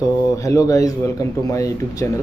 তো hello guys welcome to my YouTube channel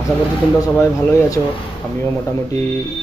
আশা করছি তোমরা সবাই ভালোই আছো, আমিও মোটামুটি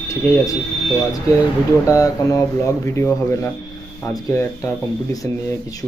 ঠিকই আছি। তো আজকের ভিডিওটা কোনো ব্লগ ভিডিও হবে না। আজকে একটা কম্পিটিশন নিয়ে কিছু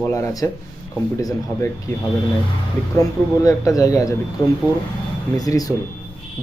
বলার আছে। কম্পিটিশন হবে কি হবে না। বিক্রমপুর বলে একটা জায়গা আছে, বিক্রমপুর মিসরিসোল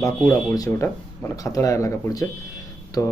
বাঁকুড়া পড়ছে ওটা মানে খাতড়া এলাকা পড়ছে। তো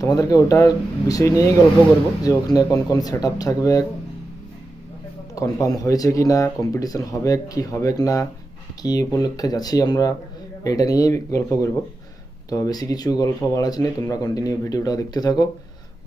তোমাদেরকে ওটার বিষয় নিয়েই গল্প করব, যে ওখানে কোন কোন সেট থাকবে কনফার্ম হয়েছে কি না কম্পিটিশন হবে কি, হবে না, কি উপলক্ষে যাচ্ছি আমরা, এটা নিয়েই গল্প করব। তো বেশি কিছু গল্প বাড়াচ্ছি নেই, তোমরা কন্টিনিউ ভিডিওটা দেখতে থাকো।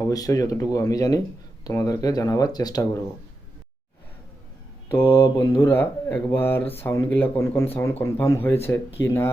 অবশ্যই যতটুকু আমি জানি, তোমাদেরকে জানাবার চেষ্টা করব। তো বন্ধুরা, একবার সাউন্ডগুলা কোন কোন সাউন্ড কনফার্ম হয়েছে কি না,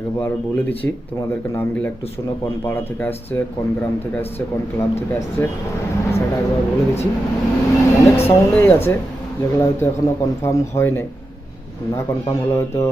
একবার বলে দিচ্ছি। তোমাদেরকে নামগুলো একটু শোনো, কোন পাড়া থেকে আসছে, কোন গ্রাম থেকে আসছে, কোন ক্লাব থেকে আসছে, সেটা একবার বলে দিচ্ছি। অনেক সাউন্ডেই আছে। যেগুলো হয়তো এখনও কনফার্ম হয় নাই। না কনফার্ম হলে হয়তো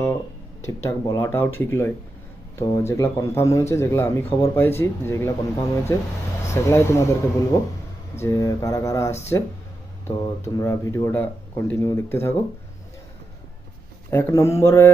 ঠিকঠাক বলাটাও ঠিক নয়। তো যেগুলো কনফার্ম হয়েছে, যেগুলো আমি খবর পাইছি, যেগুলো কনফার্ম হয়েছে, সেগুলাই তোমাদেরকে বলব যে কারা কারা আসছে। তো তোমরা ভিডিওটা কন্টিনিউ দেখতে থাকো। এক নম্বরে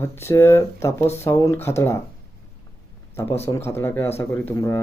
হচ্ছে তাপস সাউন্ড খাতড়া। তাপস সাউন্ড খাতড়াকে আশা করি তোমরা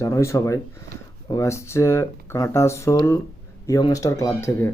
জানোই সবাই। ও আসছে কাঁটাসোল ইয়ংস্টার ক্লাব থেকে।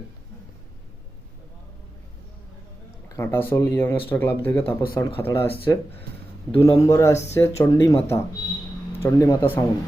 কাঁটাসোল ইয়ংস্টার ক্লাব থেকে তাপস সাউন্ড খাতড়া আসছে। দু নম্বরে আসছে চণ্ডী মাতা চণ্ডী মাতা সাউন্ড।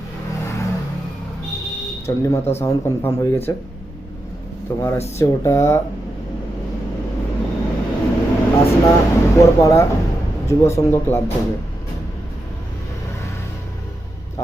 চণ্ডী মাতা সাউন্ড কনফার্ম হয়ে গেছে। তোমার আসছে ওটা আসনা উপরপাড়া যুব সংঘ ক্লাব থেকে।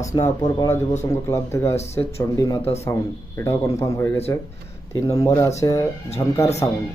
আসনা উপরপাড়া যুব সংঘ ক্লাব থেকে আসছে চণ্ডী মাতা সাউন্ড। এটাও কনফার্ম হয়ে গেছে। তিন নম্বরে আছে ঝনকার সাউন্ড।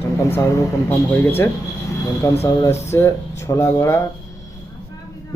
ঝনকান সাউন্ডও কনফার্ম হয়ে গেছে। ঝনকান সাউন্ড আসছে ছোলাগড়া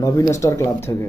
নবীন স্টার ক্লাব থেকে।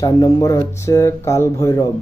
চার নম্বর হচ্ছে কাল ভৈরব।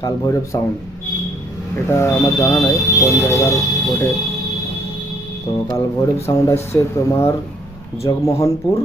কাল ভৈরব সাউন্ড এটা আমার জানা নাই, কোন জায়গার বটে। তো কাল ভৈরব সাউন্ড আসছে তোমার জগমোহনপুর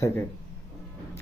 থেকে।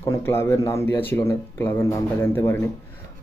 কোনো ক্লাবের নাম দেওয়া ছিল না, ক্লাবের নামটা জানতে পারিনি।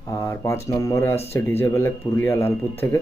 আর পাঁচ নম্বরে আসছে ডিজে বেলেক পুরুলিয়া লালপুর থেকে,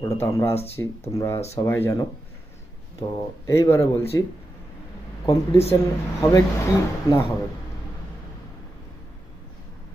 ওটা তো আমরা আসছি, তোমরা সবাই জানো। তো এইবারে বলছি কম্পিটিশন হবে কি না হবে?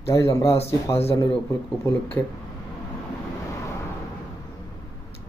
গাইজ আমরা আসছি ফার্স্ট জানুয়ারি উপ- উপলক্ষে।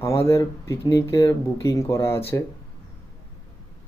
আমাদের পিকনিকের বুকিং করা আছে।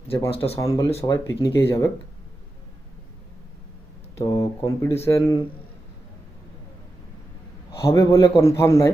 যে পাঁচটা সাউন্ড বললে, সবাই পিকনিকেই যাবে। তো কম্পিটিশন হবে বলে কনফার্ম নাই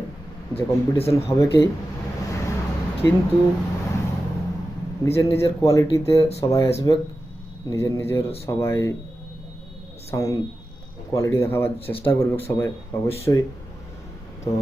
যে কম্পিটিশন হবে কেই কিন্তু নিজের নিজের কোয়ালিটিতে সবাই আসবে, নিজের নিজের সবাই সাউন্ড কোয়ালিটি দেখাবার চেষ্টা করবে সবাই, অবশ্যই। তো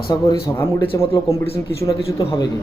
আশা করি নাম উঠেছে, মতলব কম্পিটিশন কিছু না কিছু তো হবে কি।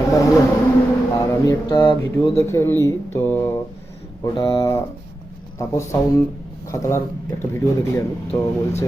একবার হলো। আর আমি একটা ভিডিও দেখে তো ওটা তাপস সাউন্ড খাতড়ার একটা ভিডিও দেখলি আমি, তো বলছে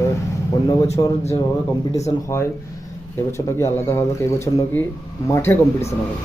অন্য বছর যেভাবে কম্পিটিশন হয়, এবছর নাকি আলাদা হবে বছর নাকি মাঠে কম্পিটিশন হবে।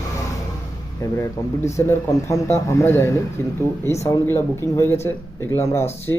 এবারে কম্পিটিশনের কনফার্মটা আমরা যাইনি, কিন্তু এই সাউন্ডগুলো বুকিং হয়ে গেছে, এগুলো আমরা আসছি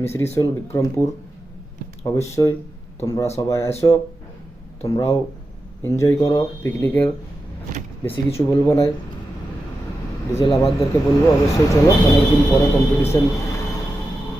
মিসরিসোল বিক্রমপুর। অবশ্যই তোমরা সবাই আসো, তোমরাও এনজয় করো পিকনিকের বেশি কিছু বলব নাই। ডিজেল আবারদেরকে বলব, অবশ্যই চলো। অনেকদিন পরে কম্পিটিশন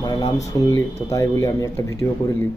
মানে নাম শুনলি, তো তাই বলে আমি একটা ভিডিও করিলি।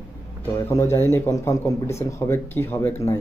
তো এখনও জানি না কনফার্ম কম্পিটিশন হবে কি, হবে নাই।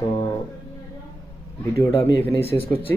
তো ভিডিওটা আমি এখানেই শেষ করছি।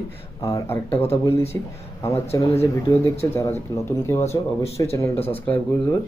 আর আরেকটা কথা বলে দিয়েছি আমার চ্যানেলে যে ভিডিও দেখছ, যারা নতুন কেউ আছো, অবশ্যই চ্যানেলটা সাবস্ক্রাইব করে দেবে।